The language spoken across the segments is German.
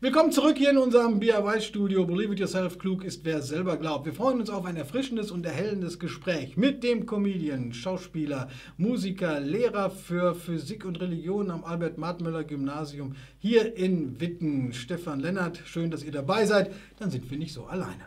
Willkommen zurück hier in unserem DIY-Studio. Believe it yourself, klug ist wer selber glaubt. Wir freuen uns auf ein erfrischendes und erhellendes Gespräch mit dem Comedian, Schauspieler, Musiker, Lehrer für Physik und Religion am Albert-Martmöller-Gymnasium hier in Witten. Stefan Lennart, schön, dass ihr dabei seid. Dann sind wir nicht so alleine.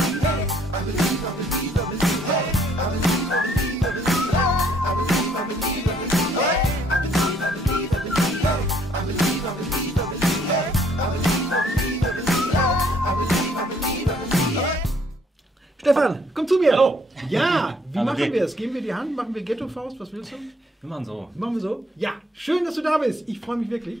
Stefan, komm zu mir. Hallo. Ja, wie Hallo, machen wir es? Geben wir die Hand? Machen wir Ghetto-Faust? Was willst du? Wir machen so. Machen wir so? Ja, schön, dass du da bist. Ich freue mich wirklich.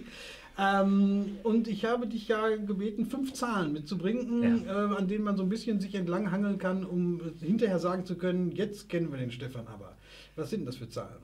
Ähm, und ich habe dich ja gebeten, fünf Zahlen mitzubringen, äh, an denen man so ein bisschen sich entlanghangeln kann, um äh, hinterher sagen zu können, jetzt kennen wir den Stefan aber. Was sind das für Zahlen?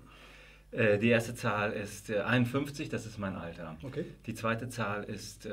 Äh, die erste Zahl ist äh, 51, das ist mein Alter. Okay. Die zweite Zahl ist äh,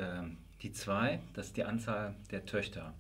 die 2, das ist die Anzahl der Töchter,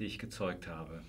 die ich gezeugt habe.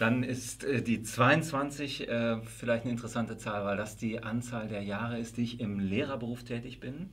Dann ist äh, die 22 äh, vielleicht eine interessante Zahl, weil das die Anzahl der Jahre ist, die ich im Lehrerberuf tätig bin.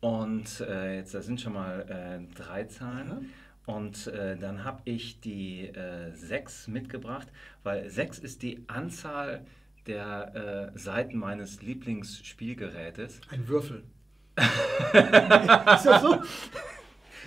Und äh, jetzt, das sind schon mal äh, drei Zahlen. Und äh, dann habe ich die äh, 6 mitgebracht, weil 6 ist die Anzahl der Seiten meines Lieblingsspielgerätes. Ein Würfel. ist das so?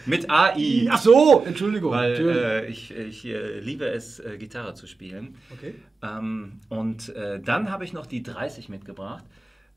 Mit AI. Ach so, Entschuldigung. Weil äh, ich, ich äh, liebe es, äh, Gitarre zu spielen. okay. Ähm, und äh, dann habe ich noch die 30 mitgebracht,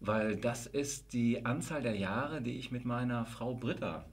weil das ist die Anzahl der Jahre, die ich mit meiner Frau Britta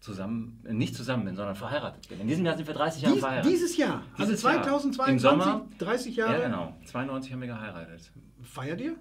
zusammen, äh, nicht zusammen bin, sondern verheiratet bin. In diesem Jahr sind wir 30 Jahre Dies, verheiratet. dieses Jahr, also Dieses Jahr. 2022, Im Sommer. 30 Jahre. Ja, genau. 92 haben wir geheiratet. Feiert ihr?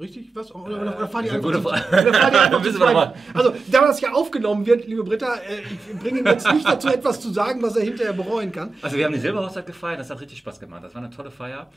Richtig? Was? Oder, oder, oder Äh, einfach, gute zu, Frage. oder fahrt ihr einfach zu zweit? Also, da das ja aufgenommen wird, liebe Britta, äh, ich bringe ihn jetzt nicht dazu, etwas zu sagen, was er hinterher bereuen kann. Also wir haben die Silberhochzeit gefeiert, das hat richtig Spaß gemacht. Das war eine tolle Feier.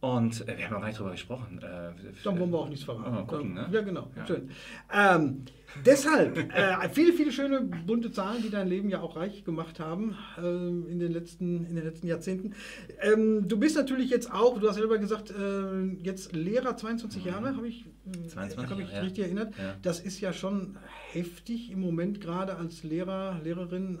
Und äh, wir haben noch gar nicht drüber gesprochen. Äh, Dann wollen wir auch nichts verraten. Mal gucken, ne? Ja, genau. Ja. Schön. Ähm, deshalb, äh, viele, viele schöne bunte Zahlen, die dein Leben ja auch reich gemacht haben ähm, in, den letzten, in den letzten Jahrzehnten. Ähm, du bist natürlich jetzt auch, du hast selber gesagt, äh, jetzt Lehrer, 22 Jahre, habe ich, äh, 22 hab ich Jahre, ja. richtig erinnert. Ja. Das ist ja schon heftig im Moment gerade als Lehrer, Lehrerin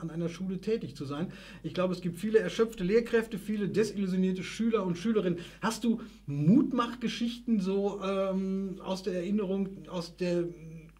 an einer Schule tätig zu sein. Ich glaube, es gibt viele erschöpfte Lehrkräfte, viele desillusionierte Schüler und Schülerinnen. Hast du Mutmachgeschichten so ähm, aus der Erinnerung, aus der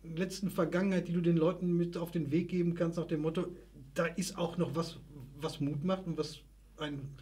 letzten Vergangenheit, die du den Leuten mit auf den Weg geben kannst, nach dem Motto, da ist auch noch was, was Mut macht und was einen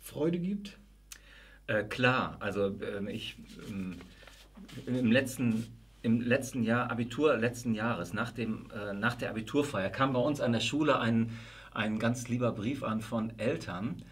Freude gibt? Äh, klar, also ähm, ich ähm, im letzten im letzten Jahr, Abitur letzten Jahres, nach, dem, äh, nach der Abiturfeier, kam bei uns an der Schule ein, ein ganz lieber Brief an von Eltern,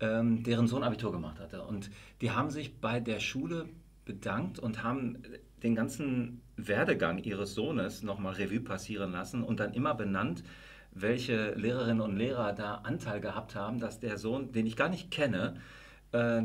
ähm, deren Sohn Abitur gemacht hatte. Und die haben sich bei der Schule bedankt und haben den ganzen Werdegang ihres Sohnes nochmal Revue passieren lassen und dann immer benannt, welche Lehrerinnen und Lehrer da Anteil gehabt haben, dass der Sohn, den ich gar nicht kenne, äh,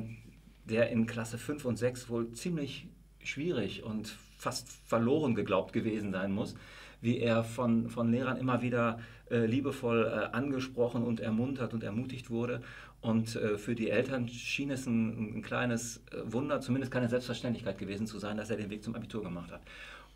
der in Klasse 5 und 6 wohl ziemlich schwierig und fast verloren geglaubt gewesen sein muss, wie er von, von Lehrern immer wieder äh, liebevoll äh, angesprochen und ermuntert und ermutigt wurde. Und äh, für die Eltern schien es ein, ein kleines äh, Wunder, zumindest keine Selbstverständlichkeit gewesen zu sein, dass er den Weg zum Abitur gemacht hat.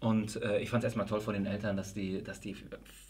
Und äh, ich fand es erstmal toll von den Eltern, dass die, dass die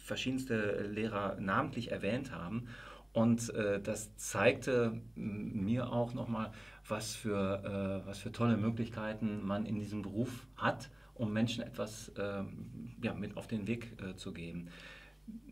verschiedenste Lehrer namentlich erwähnt haben. Und äh, das zeigte mir auch nochmal, was für, äh, was für tolle Möglichkeiten man in diesem Beruf hat, um Menschen etwas ähm, ja, mit auf den Weg äh, zu geben.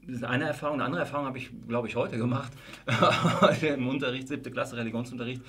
Das ist eine Erfahrung. Eine andere Erfahrung habe ich, glaube ich, heute gemacht. Im Unterricht, siebte Klasse Religionsunterricht.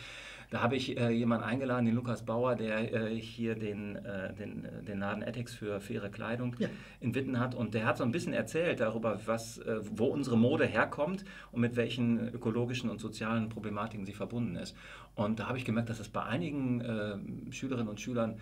Da habe ich äh, jemanden eingeladen, den Lukas Bauer, der äh, hier den, äh, den, äh, den Laden Ethics für faire Kleidung Ja. in Witten hat. Und der hat so ein bisschen erzählt darüber, was, äh, wo unsere Mode herkommt und mit welchen ökologischen und sozialen Problematiken sie verbunden ist. Und da habe ich gemerkt, dass das bei einigen äh, Schülerinnen und Schülern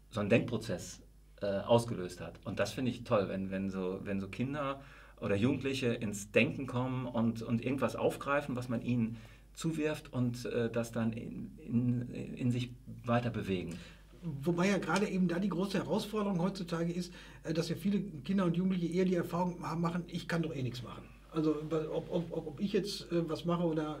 so einen Denkprozess ausgelöst hat. Und das finde ich toll, wenn, wenn, so, wenn so Kinder oder Jugendliche ins Denken kommen und, und irgendwas aufgreifen, was man ihnen zuwirft und äh, das dann in, in, in sich weiter bewegen. Wobei ja gerade eben da die große Herausforderung heutzutage ist, äh, dass ja viele Kinder und Jugendliche eher die Erfahrung machen, ich kann doch eh nichts machen. Also ob, ob, ob ich jetzt äh, was mache oder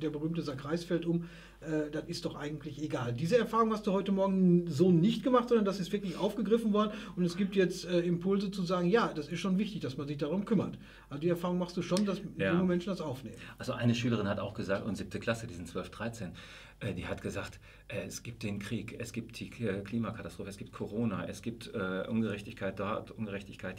der berühmte Sack Reis fällt um, äh, das ist doch eigentlich egal. Diese Erfahrung hast du heute Morgen so nicht gemacht, sondern das ist wirklich aufgegriffen worden und es gibt jetzt äh, Impulse zu sagen, ja, das ist schon wichtig, dass man sich darum kümmert. Also die Erfahrung machst du schon, dass ja. junge Menschen das aufnehmen. Also eine Schülerin hat auch gesagt, und siebte Klasse, die sind 12, 13, äh, die hat gesagt, äh, es gibt den Krieg, es gibt die äh, Klimakatastrophe, es gibt Corona, es gibt Ungerechtigkeit dort, Ungerechtigkeit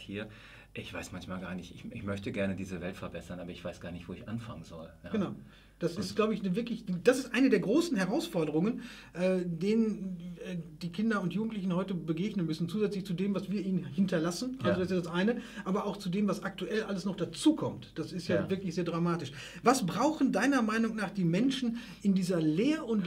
hier. Ich weiß manchmal gar nicht, ich, ich, möchte gerne diese Welt verbessern, aber ich weiß gar nicht, wo ich anfangen soll. Ja. Genau. Das ist, glaube ich, eine wirklich, das ist eine der großen Herausforderungen, äh, denen äh, die Kinder und Jugendlichen heute begegnen müssen, zusätzlich zu dem, was wir ihnen hinterlassen. Also ja. das ist das eine, aber auch zu dem, was aktuell alles noch dazukommt. Das ist ja, ja, wirklich sehr dramatisch. Was brauchen deiner Meinung nach die Menschen in dieser Lehr- und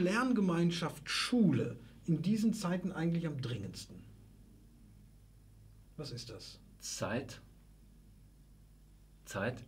Lerngemeinschaft Schule in diesen Zeiten eigentlich am dringendsten? Was ist das? Zeit. Zeit.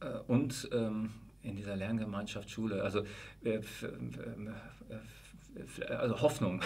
Äh, und ähm, in dieser Lerngemeinschaft Schule. Also, äh, also Hoffnung.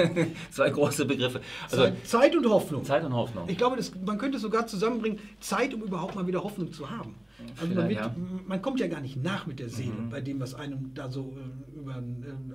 Zwei große Begriffe. Also, Zeit und Hoffnung. Zeit und Hoffnung. Ich glaube, das, man könnte sogar zusammenbringen, Zeit, um überhaupt mal wieder Hoffnung zu haben. Also man, wird, ja. man, kommt ja gar nicht nach mit der Seele mhm. bei dem, was einem da so äh, über,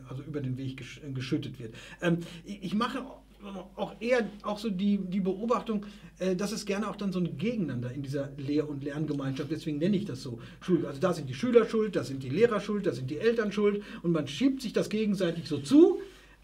also über den Weg geschüttet wird. Ähm, ich mache auch eher auch so die, die Beobachtung, äh, dass es gerne auch dann so ein Gegeneinander in dieser Lehr- und Lerngemeinschaft, deswegen nenne ich das so. Also da sind die Schüler schuld, da sind die Lehrer schuld, da sind die Eltern schuld und man schiebt sich das gegenseitig so zu.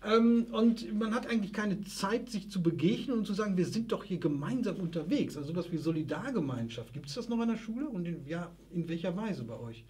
Ähm, und man hat eigentlich keine Zeit, sich zu begegnen und zu sagen, wir sind doch hier gemeinsam unterwegs. Also sowas wie Solidargemeinschaft. Gibt es das noch an der Schule und in, ja, in welcher Weise bei euch?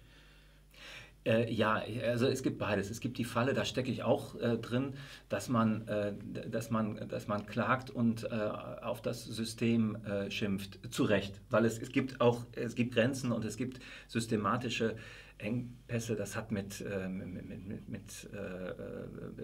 Äh, ja, also es gibt beides. Es gibt die Falle, da stecke ich auch äh, drin, dass man, äh, dass, man, dass man klagt und äh, auf das System äh, schimpft. Zu Recht, weil es, es gibt auch es gibt Grenzen und es gibt systematische Engpässe. Das hat mit, äh, mit, mit, mit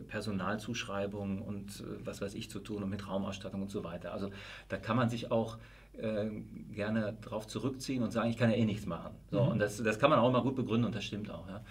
Personalzuschreibungen und was weiß ich zu tun und mit Raumausstattung und so weiter. Also da kann man sich auch äh, gerne darauf zurückziehen und sagen, ich kann ja eh nichts machen. So, mhm. Und das, das kann man auch mal gut begründen und das stimmt auch. Ja.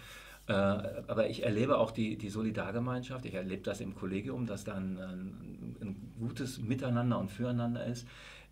Äh, aber ich erlebe auch die, die Solidargemeinschaft, ich erlebe das im Kollegium, dass da ein, ein, ein gutes Miteinander und Füreinander ist.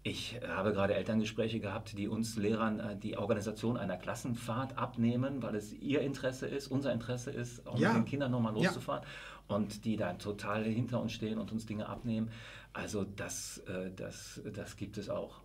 Ich habe gerade Elterngespräche gehabt, die uns Lehrern äh, die Organisation einer Klassenfahrt abnehmen, weil es ihr Interesse ist, unser Interesse ist, auch ja. mit den Kindern nochmal loszufahren. Ja. Und die dann total hinter uns stehen und uns Dinge abnehmen. Also das, äh, das, das gibt es auch.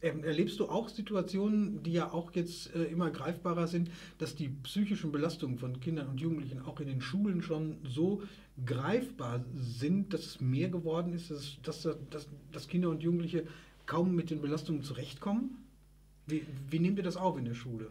Ähm, erlebst du auch Situationen, die ja auch jetzt äh, immer greifbarer sind, dass die psychischen Belastungen von Kindern und Jugendlichen auch in den Schulen schon so greifbar sind, dass es mehr geworden ist, dass, dass, dass, dass Kinder und Jugendliche kaum mit den Belastungen zurechtkommen? Wie, wie nehmt ihr das auf in der Schule?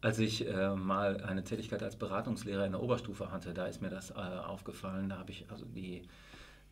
Als ich äh, mal eine Tätigkeit als Beratungslehrer in der Oberstufe hatte, da ist mir das äh, aufgefallen. Da habe ich also die,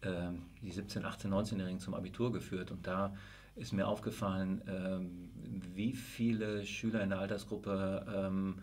äh, die 17-, 18-, 19-Jährigen zum Abitur geführt und da ist mir aufgefallen, ähm, wie viele Schüler in der Altersgruppe ähm,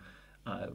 äh,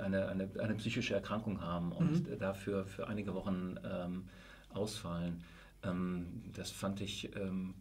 eine, eine, eine, psychische Erkrankung haben und mhm. dafür für einige Wochen ähm, ausfallen. Ähm, das fand ich ähm,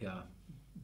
ja,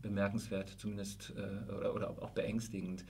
bemerkenswert, zumindest äh, oder, oder auch beängstigend.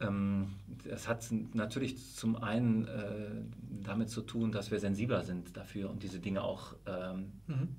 Ähm, das hat natürlich zum einen äh, damit zu tun, dass wir sensibler sind dafür und diese Dinge auch ähm, mhm.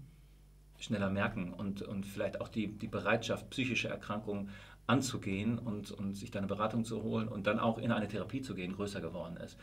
schneller merken und, und vielleicht auch die, die Bereitschaft, psychische Erkrankungen anzugehen und, und sich da eine Beratung zu holen und dann auch in eine Therapie zu gehen, größer geworden ist.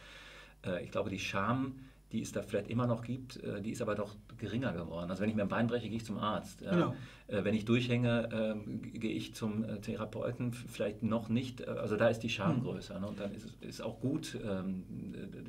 Äh, ich glaube, die Scham die es da vielleicht immer noch gibt, äh, die ist aber doch geringer geworden. Also wenn ich mir ein Bein breche, gehe ich zum Arzt. Genau. Äh, wenn ich durchhänge, ähm, gehe ich zum äh, Therapeuten, vielleicht noch nicht. Also da ist die Scham mhm. größer. Ne? Und dann ist es ist auch gut, ähm,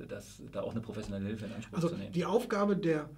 dass, da auch eine professionelle Hilfe in Anspruch also zu nehmen. Die Aufgabe der,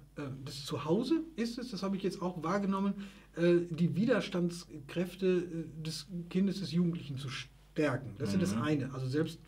des Zuhause ist es, das habe ich jetzt auch wahrgenommen, die Widerstandskräfte des Kindes, des Jugendlichen zu stärken. Das mhm. ist das eine. Also selbst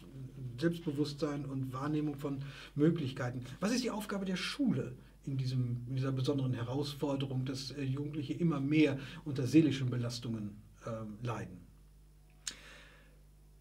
Selbstbewusstsein und Wahrnehmung von Möglichkeiten. Was ist die Aufgabe der Schule in, diesem, in dieser besonderen Herausforderung, dass äh, Jugendliche immer mehr unter seelischen Belastungen äh, leiden?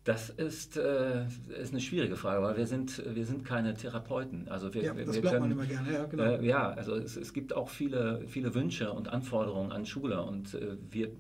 Das ist, äh, ist eine schwierige Frage, weil wir sind, wir sind keine Therapeuten. Also wir, ja, das wir glaubt können, man immer gerne. Ja, genau. äh, ja also es, es, gibt auch viele, viele Wünsche und Anforderungen an Schule und äh, wir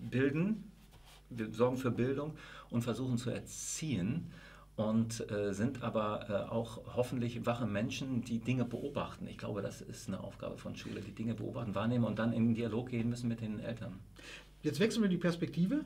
bilden, wir sorgen für Bildung und versuchen zu erziehen und äh, sind aber äh, auch hoffentlich wache Menschen, die Dinge beobachten. Ich glaube, das ist eine Aufgabe von Schule, die Dinge beobachten, wahrnehmen und dann in Dialog gehen müssen mit den Eltern. Jetzt wechseln wir die Perspektive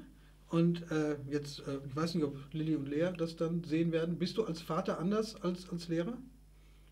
Und äh, jetzt, äh, ich weiß nicht, ob Lilly und Lea das dann sehen werden. Bist du als Vater anders als als Lehrer?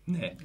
Nee.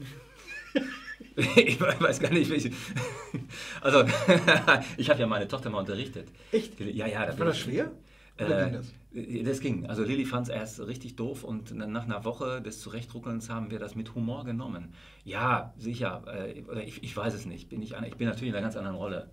ich weiß gar nicht, welche. Also, ich habe ja meine Tochter mal unterrichtet. Echt? Ja, ja. War das schwer? Oder äh, ging das? Das ging. Also Lilly fand es erst richtig doof und nach einer Woche des Zurechtruckelns haben wir das mit Humor genommen. Ja, sicher. Äh, ich, ich weiß es nicht. Bin ich, ich bin natürlich in einer ganz anderen Rolle.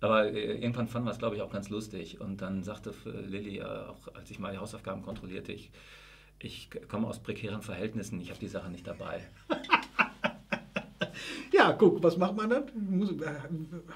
Aber äh, irgendwann fanden wir es, glaube ich, auch ganz lustig. Und dann sagte Lilly, äh, auch als ich mal die Hausaufgaben kontrollierte, ich, ich komme aus prekären Verhältnissen, ich habe die Sache nicht dabei. ja, guck, was macht man dann?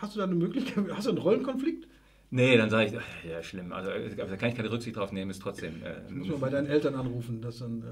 Hast du da eine Möglichkeit, hast du einen Rollenkonflikt? Nee, dann sage ich, ja, schlimm. Also da kann ich keine Rücksicht drauf nehmen, ist trotzdem. Äh, muss man bei deinen Eltern anrufen, dass dann.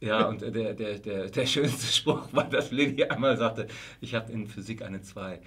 Äh ja, und der, der, der, der schönste Spruch war, dass Lilly einmal sagte, ich habe in Physik eine 2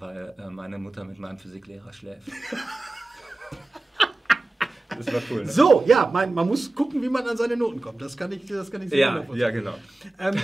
weil äh, meine Mutter mit meinem Physiklehrer schläft. Das war cool. Ne? So, ja, man, man, muss gucken, wie man an seine Noten kommt. Das kann ich, das kann ich sehr ja, ja, genau. Ähm,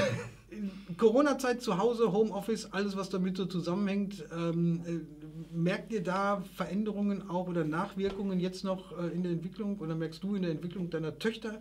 Corona-Zeit zu Hause, Homeoffice, alles, was damit so zusammenhängt. Ähm, äh, merkt ihr da Veränderungen auch oder Nachwirkungen jetzt noch äh, in der Entwicklung oder merkst du in der Entwicklung deiner Töchter?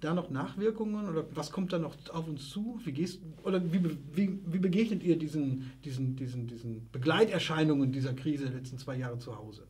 da noch Nachwirkungen oder was kommt da noch auf uns zu? Wie gehst oder wie, wie, wie begegnet ihr diesen, diesen, diesen, diesen Begleiterscheinungen dieser Krise der letzten zwei Jahre zu Hause?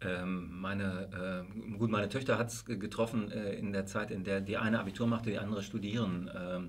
Ähm, meine, äh, gut, meine Töchter hat es getroffen äh, in der Zeit, in der die eine Abitur machte, die andere studieren ähm, äh,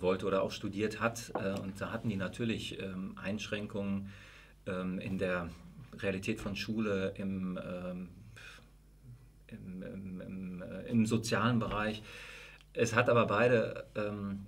wollte oder auch studiert hat. Äh, und da hatten die natürlich ähm, Einschränkungen ähm, in der Realität von Schule, im ähm, im, im, im, äh, im sozialen Bereich. Es hat aber beide, ähm,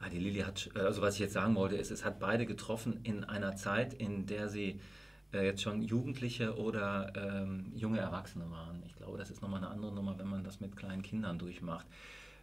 ah, die Lilly hat, äh, also was ich jetzt sagen wollte, ist, es hat beide getroffen in einer Zeit, in der sie äh, jetzt schon Jugendliche oder ähm, junge Erwachsene waren. Ich glaube, das ist nochmal eine andere Nummer, wenn man das mit kleinen Kindern durchmacht.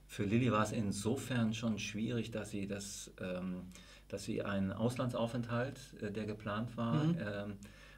Für Lilly war es insofern schon schwierig, dass sie das, ähm, dass sie einen Auslandsaufenthalt, äh, der geplant war, mhm. ähm,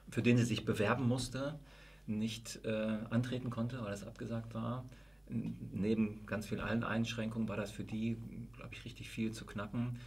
für den sie sich bewerben musste, nicht äh, antreten konnte, weil das abgesagt war. Neben ganz vielen allen Einschränkungen war das für die, glaube ich, richtig viel zu knacken.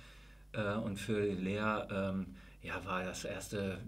Äh, und für Lea ähm, ja, war das erste,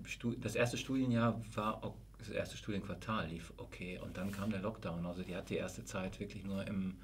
das erste Studienjahr war das erste Studienquartal lief okay und dann kam der Lockdown. Also die hat die erste Zeit wirklich nur im,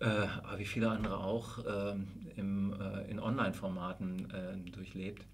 äh, wie viele andere auch, äh, im, äh, in Online-Formaten äh, durchlebt.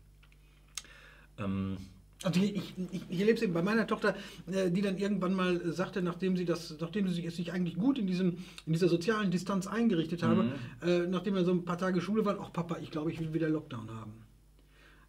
Ähm, also ich, ich, ich erlebe es eben bei meiner Tochter, die dann irgendwann mal sagte, nachdem sie das, nachdem sie sich, eigentlich gut in, diesem, in dieser sozialen Distanz eingerichtet habe, mhm. äh, nachdem wir so ein paar Tage Schule waren, auch Papa, ich glaube, ich will wieder Lockdown haben.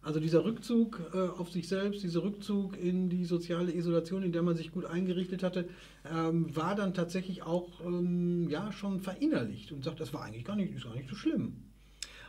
Also dieser Rückzug äh, auf sich selbst, dieser Rückzug in die soziale Isolation, in der man sich gut eingerichtet hatte, ähm, war dann tatsächlich auch ähm, ja, schon verinnerlicht und sagt, das war eigentlich gar nicht, ist gar nicht so schlimm.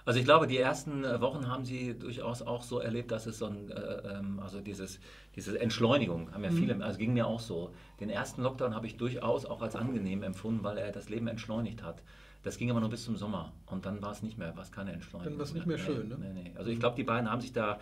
Also ich glaube, die ersten äh, Wochen haben Sie durchaus auch so erlebt, dass es so ein, äh, ähm, also dieses, diese Entschleunigung haben ja viele, mhm. also ging mir auch so. Den ersten Lockdown habe ich durchaus auch als angenehm empfunden, weil er das Leben entschleunigt hat. Das ging aber nur bis zum Sommer und dann war es nicht mehr, war es keine Entschleunigung. Dann war es nicht mehr nee, schön, ne? Nee, nee. Also ich glaube, die beiden haben sich da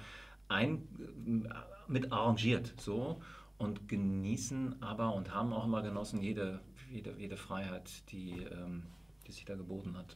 ein, mit arrangiert so und genießen aber und haben auch immer genossen jede, jede, jede Freiheit, die, ähm, die sich da geboten hat.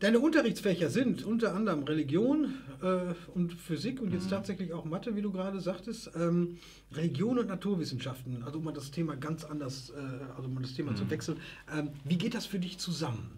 Deine Unterrichtsfächer sind unter anderem Religion äh, und Physik und jetzt mhm. tatsächlich auch Mathe, wie du gerade sagtest. Ähm, Religion und Naturwissenschaften, also um mal das Thema ganz anders, äh, also um das Thema mhm. zu wechseln. Ähm, wie geht das für dich zusammen?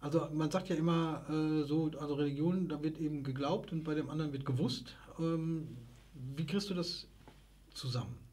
Also man sagt ja immer äh, so, also Religion, da wird eben geglaubt und bei dem anderen wird gewusst. Ähm, wie kriegst du das zusammen?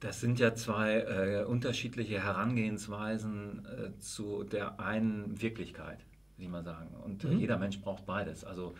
Das sind ja zwei äh, unterschiedliche Herangehensweisen äh, zu der einen Wirklichkeit, wie man sagen. Und äh, mhm. jeder Mensch braucht beides. Also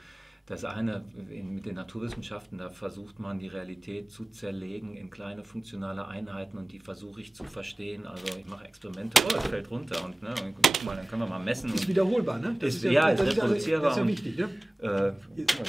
das eine in, mit den Naturwissenschaften, da versucht man die Realität zu zerlegen in kleine funktionale Einheiten und die versuche ich zu verstehen. Also ich mache Experimente, oh, es fällt runter und, ne, und guck mal, dann können wir mal messen. Ist wiederholbar, ne? Das ist, ist ja, ist reproduzierbar. Das ist ja wichtig, ne? Äh,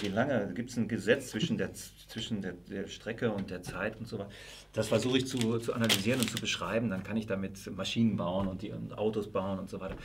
wie lange gibt es ein Gesetz zwischen, der, zwischen der, der, Strecke und der Zeit und so weiter? Das versuche ich zu, zu analysieren und zu beschreiben. Dann kann ich damit Maschinen bauen und, die, und Autos bauen und so weiter.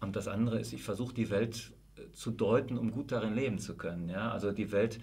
Und das andere ist, ich versuche die Welt zu deuten, um gut darin leben zu können. Ja? Also die Welt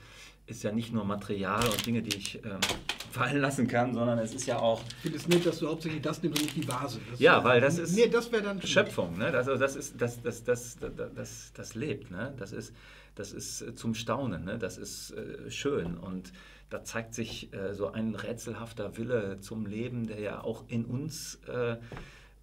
ist ja nicht nur Material und Dinge, die ich ähm, fallen lassen kann, sondern es ist ja auch. Ich finde es nett, dass du hauptsächlich das nimmst und nicht die Vase. Das ja, weil das ist. Nee, das dann. Schöpfung, ne? Das, also das ist, das, das, das, das, das, das lebt, ne? Das ist, das ist zum Staunen, ne? Das ist äh, schön und da zeigt sich äh, so ein rätselhafter Wille zum Leben, der ja auch in uns äh,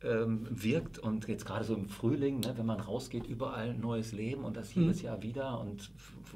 ähm, wirkt und jetzt gerade so im Frühling, ne, wenn man rausgeht, überall neues Leben und das jedes mhm. Jahr wieder und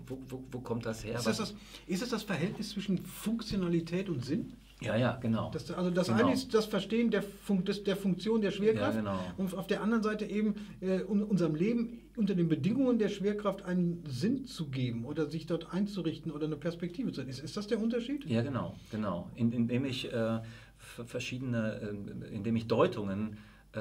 wo, wo, wo, kommt das her? Ist das das, ist das das Verhältnis zwischen Funktionalität und Sinn? Ja, ja, genau. Das, also das genau. eine ist das Verstehen der, Fun des, der Funktion der Schwerkraft ja, genau. und auf der anderen Seite eben äh, unserem Leben unter den Bedingungen der Schwerkraft einen Sinn zu geben oder sich dort einzurichten oder eine Perspektive zu haben. Ist, ist das der Unterschied? Ja, genau, genau. In, indem ich äh, verschiedene, äh, indem ich Deutungen äh,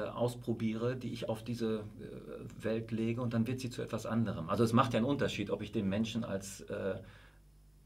ausprobiere, die ich auf diese äh, Welt lege und dann wird sie zu etwas anderem. Also es macht ja einen Unterschied, ob ich den Menschen als äh,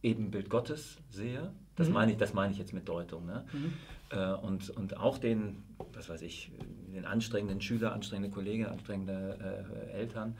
Ebenbild Gottes sehe. Das, mhm. meine ich, das meine ich jetzt mit Deutung. Ne? Mhm. Äh, und, und auch den, was weiß ich, den anstrengenden Schüler, anstrengende Kollegen, anstrengende äh, Eltern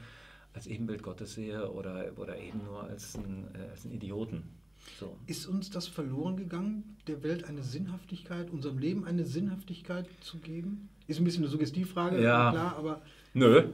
als Ebenbild Gottes sehe oder, oder eben nur als, ein, äh, als einen Idioten. So. Ist uns das verloren gegangen, der Welt eine Sinnhaftigkeit, unserem Leben eine Sinnhaftigkeit zu geben? Ist ein bisschen eine Suggestivfrage, ja. klar, aber. Nö.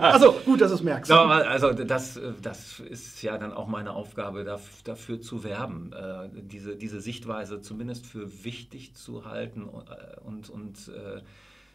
also gut, dass du es merkst. also das, das ist ja dann auch meine Aufgabe, dafür zu werben, äh, diese, diese Sichtweise zumindest für wichtig zu halten äh, und, und äh,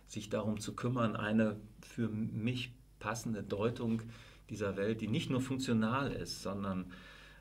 sich darum zu kümmern, eine für mich passende Deutung dieser Welt, die nicht nur funktional ist, sondern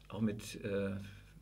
auch mit,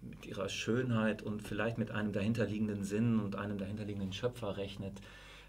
mit ihrer Schönheit und vielleicht mit einem dahinterliegenden Sinn und einem dahinterliegenden Schöpfer rechnet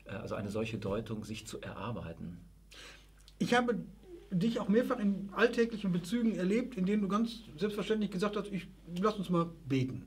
äh, also eine solche Deutung sich zu erarbeiten. Ich habe dich auch mehrfach in alltäglichen Bezügen erlebt, in denen du ganz selbstverständlich gesagt hast, ich lass uns mal beten.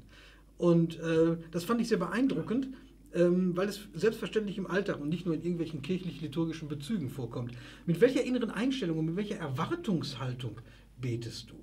Und äh, das fand ich sehr beeindruckend, ähm, weil es selbstverständlich im Alltag und nicht nur in irgendwelchen kirchlich-liturgischen Bezügen vorkommt. Mit welcher inneren Einstellung und mit welcher Erwartungshaltung betest du?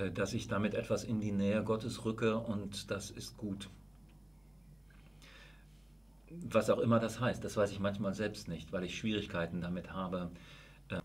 Äh, dass ich damit etwas in die Nähe Gottes rücke und das ist gut was auch immer das heißt, das weiß ich manchmal selbst nicht, weil ich Schwierigkeiten damit habe, äh,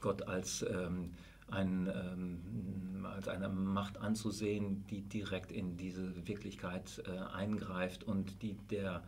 Gott als, ähm, ein, ähm, als eine Macht anzusehen, die direkt in diese Wirklichkeit äh, eingreift und die der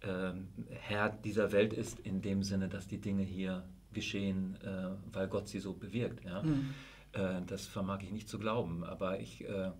äh, Herr dieser Welt ist, in dem Sinne, dass die Dinge hier geschehen, äh, weil Gott sie so bewirkt. Ja? Mhm. Äh, das vermag ich nicht zu glauben, aber ich, äh,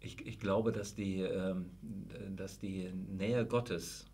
ich, ich glaube, dass die, ähm, dass die Nähe Gottes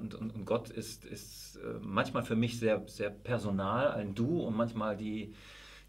und, und, und Gott ist, ist äh, manchmal für mich sehr, sehr personal, ein Du und manchmal die,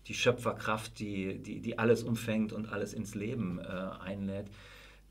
die Schöpferkraft, die, die, die alles umfängt und alles ins Leben äh, einlädt,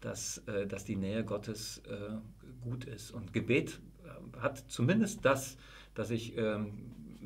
dass, äh, dass die Nähe Gottes äh, gut ist. Und Gebet äh, hat zumindest das, dass ich ähm,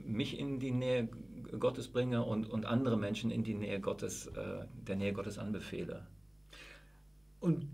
mich in die Nähe Gottes bringe und, und andere Menschen in die Nähe Gottes, äh, der Nähe Gottes anbefehle. Und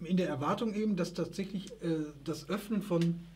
in der Erwartung eben, dass tatsächlich äh, das Öffnen von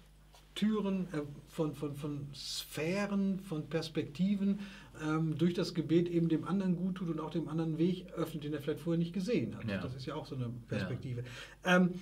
Türen, äh, von, von, von Sphären, von Perspektiven ähm, durch das Gebet eben dem anderen gut tut und auch dem anderen Weg öffnet, den er vielleicht vorher nicht gesehen hat. Ja. Das ist ja auch so eine Perspektive. Ja. Ähm,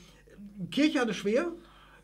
Kirche hatte schwer,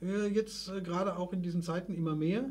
äh, jetzt äh, gerade auch in diesen Zeiten immer mehr.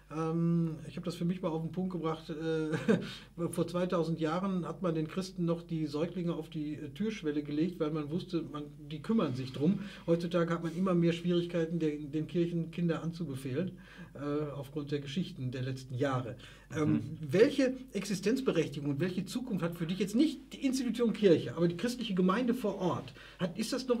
Ähm, ich habe das für mich mal auf den Punkt gebracht. Äh, vor 2000 Jahren hat man den Christen noch die Säuglinge auf die äh, Türschwelle gelegt, weil man wusste, man, die kümmern sich drum. Heutzutage hat man immer mehr Schwierigkeiten, den, den Kirchen Kinder anzubefehlen, äh, aufgrund der Geschichten der letzten Jahre. Ähm, mhm. Welche Existenzberechtigung und welche Zukunft hat für dich jetzt nicht die Institution Kirche, aber die christliche Gemeinde vor Ort? Hat, ist das noch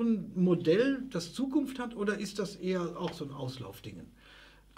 ein Modell, das Zukunft hat oder ist das eher auch so ein Auslaufdingen?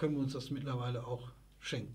Können wir uns das mittlerweile auch schenken?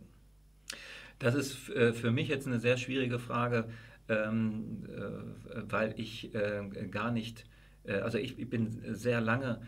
Das ist äh, für mich jetzt eine sehr schwierige Frage, ähm, äh, weil ich äh, gar nicht, also ich bin sehr lange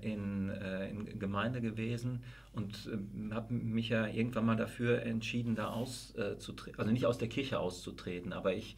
in, in Gemeinde gewesen und habe mich ja irgendwann mal dafür entschieden, da auszutreten, also nicht aus der Kirche auszutreten, aber ich,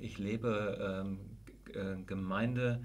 ich lebe ähm, Gemeinde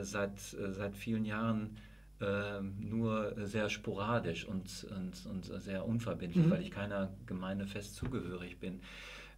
seit, seit vielen Jahren ähm, nur sehr sporadisch und, und, und sehr unverbindlich, mhm. weil ich keiner Gemeinde fest zugehörig bin.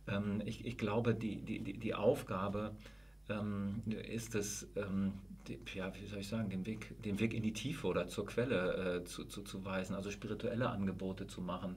Ähm, ich, ich glaube, die, die, die Aufgabe ähm, ist es, ja, wie soll ich sagen, den Weg, den Weg in die Tiefe oder zur Quelle äh, zu, zu, zu weisen, also spirituelle Angebote zu machen,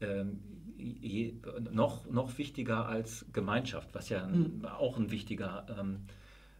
ähm, je, noch, noch wichtiger als Gemeinschaft, was ja mhm. auch ein wichtiger ähm,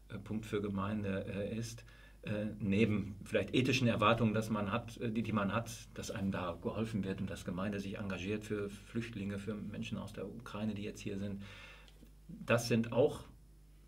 äh, Punkt für Gemeinde äh, ist. Äh, neben vielleicht ethischen Erwartungen, dass man hat, äh, die, die man hat, dass einem da geholfen wird und dass Gemeinde sich engagiert für Flüchtlinge, für Menschen aus der Ukraine, die jetzt hier sind. Das sind auch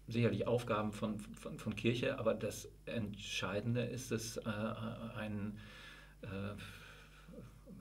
sicherlich Aufgaben von, von, von Kirche, aber das Entscheidende ist es, äh, ein, äh,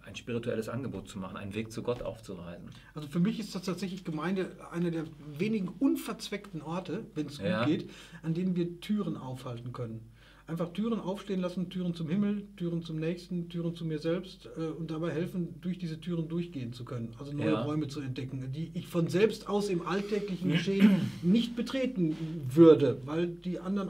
ein spirituelles Angebot zu machen, einen Weg zu Gott aufzuweisen. Also für mich ist das tatsächlich Gemeinde einer der wenigen unverzweckten Orte, wenn es gut Ja. geht, an denen wir Türen aufhalten können. Einfach Türen aufstehen lassen, Türen zum Himmel, Türen zum Nächsten, Türen zu mir selbst äh, und dabei helfen, durch diese Türen durchgehen zu können. Also neue Ja. Räume zu entdecken, die ich von selbst aus im alltäglichen Geschehen nicht betreten würde, weil die anderen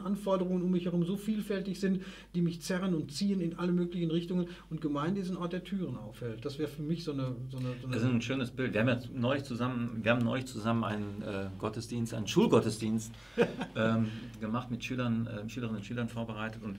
Anforderungen um mich herum so vielfältig sind, die mich zerren und ziehen in alle möglichen Richtungen. Und Gemeinde ist ein Ort, der Türen aufhält. Das wäre für mich so eine... So eine, so eine Das ist ein schönes Bild. Wir haben ja neulich zusammen, wir haben neulich zusammen einen äh, Gottesdienst, einen Schulgottesdienst ähm, gemacht mit Schülern, äh, Schülerinnen und Schülern vorbereitet. Und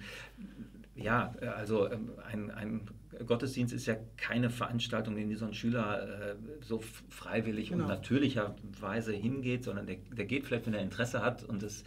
ja, also ähm, ein, ein Gottesdienst ist ja keine Veranstaltung, in die so ein Schüler äh, so freiwillig Genau. und natürlicherweise hingeht, sondern der, der geht vielleicht, wenn er Interesse hat und es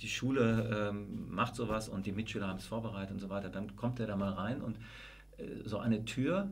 die Schule ähm, macht sowas und die Mitschüler haben es vorbereitet und so weiter, dann kommt er da mal rein und äh, so eine Tür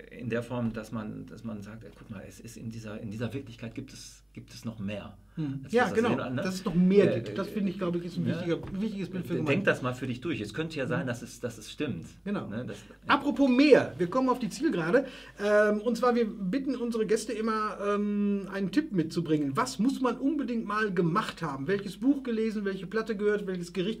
in der Form, dass man, dass man sagt, guck mal, es ist in dieser, in dieser Wirklichkeit gibt es, gibt es noch mehr. Hm. Ja, genau, sehen, ne? dass es noch mehr Äh, gibt. Das finde ich, glaube ich, ist ein ja. wichtiger, wichtiges Bild für Denk das mal für dich durch. Es könnte ja sein, dass es, dass es stimmt. Genau. Ne? Das, Apropos mehr, wir kommen auf die Zielgerade. Ähm, und zwar, wir bitten unsere Gäste immer, ähm, einen Tipp mitzubringen. Was muss man unbedingt mal gemacht haben? Welches Buch gelesen, welche Platte gehört, welches Gericht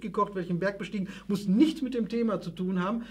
gekocht, welchen Berg bestiegen? Muss nichts mit dem Thema zu tun haben.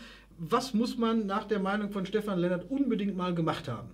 Was muss man nach der Meinung von Stefan Lennart unbedingt mal gemacht haben?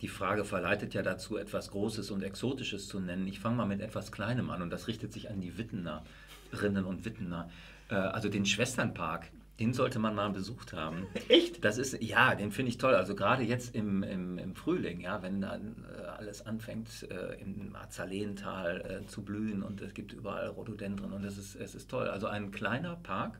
die Frage verleitet ja dazu, etwas Großes und Exotisches zu nennen. Ich fange mal mit etwas Kleinem an und das richtet sich an die Wittenerinnen und Wittener. Äh, Also den Schwesternpark, den sollte man mal besucht haben. Echt? Das ist, ja, den finde ich toll. Also gerade jetzt im, im, im Frühling, ja, wenn dann äh, alles anfängt äh, im Azalental äh, zu blühen und es gibt überall Rhododendren und es ist, es ist toll. Also ein kleiner Park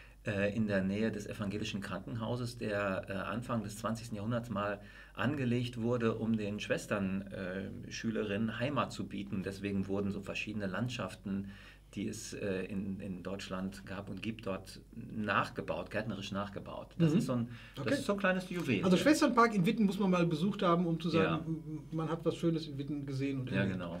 äh, in der Nähe des evangelischen Krankenhauses, der äh, Anfang des 20. Jahrhunderts mal angelegt wurde, um den Schwestern äh, Schülerinnen Heimat zu bieten. Deswegen wurden so verschiedene Landschaften, die es äh, in, in Deutschland gab und gibt, dort nachgebaut, gärtnerisch nachgebaut. Das, Mhm. ist, so ein, Okay. das ist so ein kleines Juwel. Also Schwesternpark in Witten muss man mal besucht haben, um zu sagen, Ja. man hat was Schönes in Witten gesehen. Und ja, genau.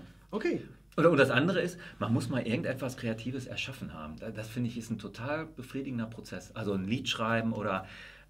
Okay. Und, und das andere ist, man muss mal irgendetwas Kreatives erschaffen haben. Da- Das finde ich ist ein total befriedigender Prozess. Also ein Lied schreiben oder,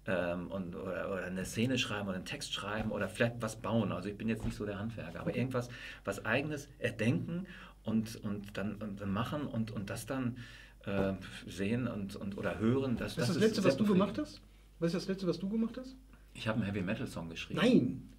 ähm, und, oder, oder eine Szene schreiben oder einen Text schreiben oder vielleicht was bauen. Also ich bin jetzt nicht so der Handwerker, aber irgendwas, was eigenes erdenken und, und, dann, und machen und, und das dann äh, sehen und, und, oder hören. Das, Was ist das, ist Letzte, was du gemacht hast? Was ist das Letzte, was du gemacht hast? Ich habe einen Heavy Metal Song geschrieben. Nein.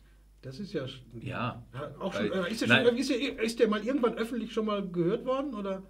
Das ist ja. Ja. Ja, Auch schon, Weil- äh, ist, der schon, ist, der, ist der mal irgendwann öffentlich schon mal gehört worden? Oder?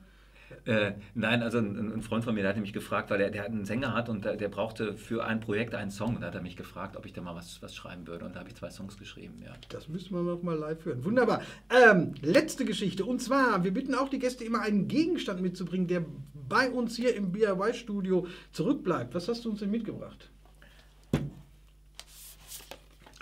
Äh, nein, also ein, ein Freund von mir, der hatte mich gefragt, weil der, der einen Sänger hat und der, der brauchte für ein Projekt einen Song. Da hat er mich gefragt, ob ich da mal was, was schreiben würde. Und da habe ich zwei Songs geschrieben, ja. Das müssen wir noch mal live hören. Wunderbar. Ähm, letzte Geschichte. Und zwar, wir bitten auch die Gäste immer einen Gegenstand mitzubringen, der bei uns hier im BIY-Studio zurückbleibt. Was hast du uns denn mitgebracht?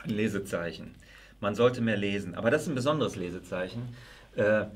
Ein Lesezeichen. Man sollte mehr lesen. Aber das ist ein besonderes Lesezeichen. Äh,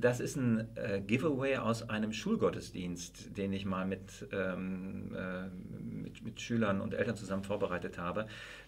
Das ist ein äh, Giveaway aus einem Schulgottesdienst, den ich mal mit, ähm, äh, mit, mit Schülern und Eltern zusammen vorbereitet habe.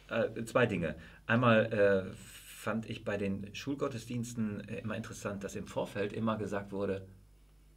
Äh, zwei Dinge. Einmal äh, fand ich bei den Schulgottesdiensten äh, immer interessant, dass im Vorfeld immer gesagt wurde,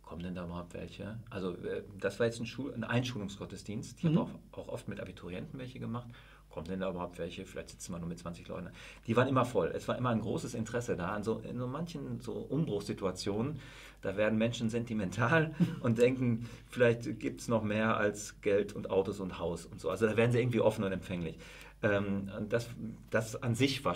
kommen denn da überhaupt welche? Also äh, das war jetzt ein, Schul ein Einschulungsgottesdienst. Ich Mhm. habe auch, auch oft mit Abiturienten welche gemacht. Kommen denn da überhaupt welche? Vielleicht sitzen wir nur mit 20 Leuten. Die waren immer voll. Es war immer ein großes Interesse da. An so, in so manchen so Umbruchssituationen, da werden Menschen sentimental und denken, vielleicht gibt es noch mehr als Geld und Autos und Haus und so. Also da werden sie irgendwie offen und empfänglich. Ähm, und das, das an sich war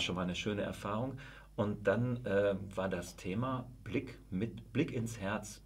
schon mal eine schöne Erfahrung. Und dann äh, war das Thema Blick mit Blick ins Herz.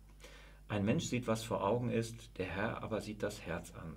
Ein Mensch sieht, was vor Augen ist, der Herr aber sieht das Herz an.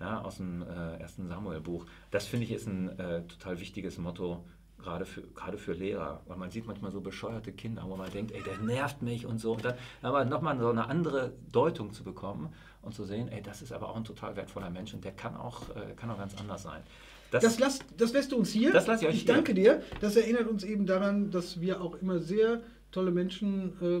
Ja, aus dem äh, ersten Samuel-Buch. Das finde ich ist ein äh, total wichtiges Motto, gerade für, gerade für Lehrer. Weil man sieht manchmal so bescheuerte Kinder, wo man denkt, ey, der nervt mich und so. Und dann aber nochmal so eine andere Deutung zu bekommen und zu sehen, ey, das ist aber auch ein total wertvoller Mensch und der kann auch, äh, kann auch ganz anders sein. Das, das, lass, das lässt du uns hier. Das lasse ich euch Ich danke dir. Das erinnert uns eben daran, dass wir auch immer sehr tolle Menschen äh,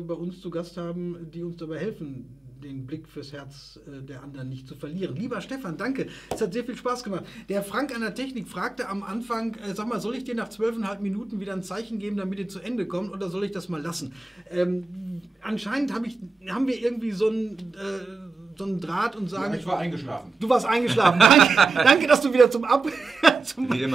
bei uns zu Gast haben, die uns dabei helfen, den Blick fürs Herz äh, der anderen nicht zu verlieren. Lieber Stefan, danke. Es hat sehr viel Spaß gemacht. Der Frank an der Technik fragte am Anfang, äh, sag mal, soll ich dir nach zwölfeinhalb Minuten wieder ein Zeichen geben, damit ihr zu Ende kommt, oder soll ich das mal lassen? Ähm, anscheinend hab ich, haben wir irgendwie so ein... Äh, so einen Draht und sagen. Ja, ich war eingeschlafen. Du warst eingeschlafen. danke, danke, dass du wieder zum, Ab zum,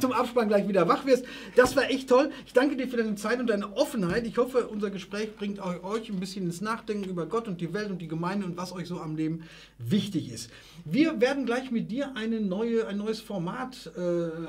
zum, Abspann gleich wieder wach wirst. Das war echt toll. Ich danke dir für deine Zeit und deine Offenheit. Ich hoffe, unser Gespräch bringt euch ein bisschen ins Nachdenken über Gott und die Welt und die Gemeinde und was euch so am Leben wichtig ist. Wir werden gleich mit dir eine neue, ein neues Format äh,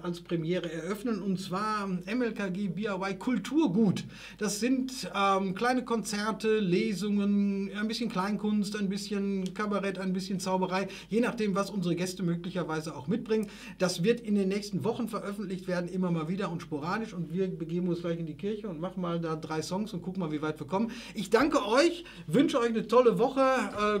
als Premiere eröffnen und zwar MLKG BIY Kulturgut. Das sind ähm, kleine Konzerte, Lesungen, ein bisschen Kleinkunst, ein bisschen Kabarett, ein bisschen Zauberei, je nachdem, was unsere Gäste möglicherweise auch mitbringen. Das wird in den nächsten Wochen veröffentlicht werden, immer mal wieder und sporadisch und wir begeben uns gleich in die Kirche und machen mal da drei Songs und gucken mal, wie weit wir kommen. Ich danke euch, wünsche euch eine tolle Woche, äh,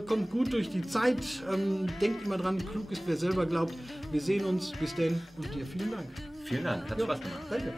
kommt gut durch die Zeit, ähm, denkt immer dran, klug ist, wer selber glaubt. Wir sehen uns, bis denn und dir vielen Dank. Vielen Dank, hat ja, Spaß gemacht. Danke.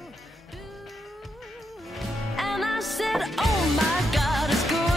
And I said, oh my God,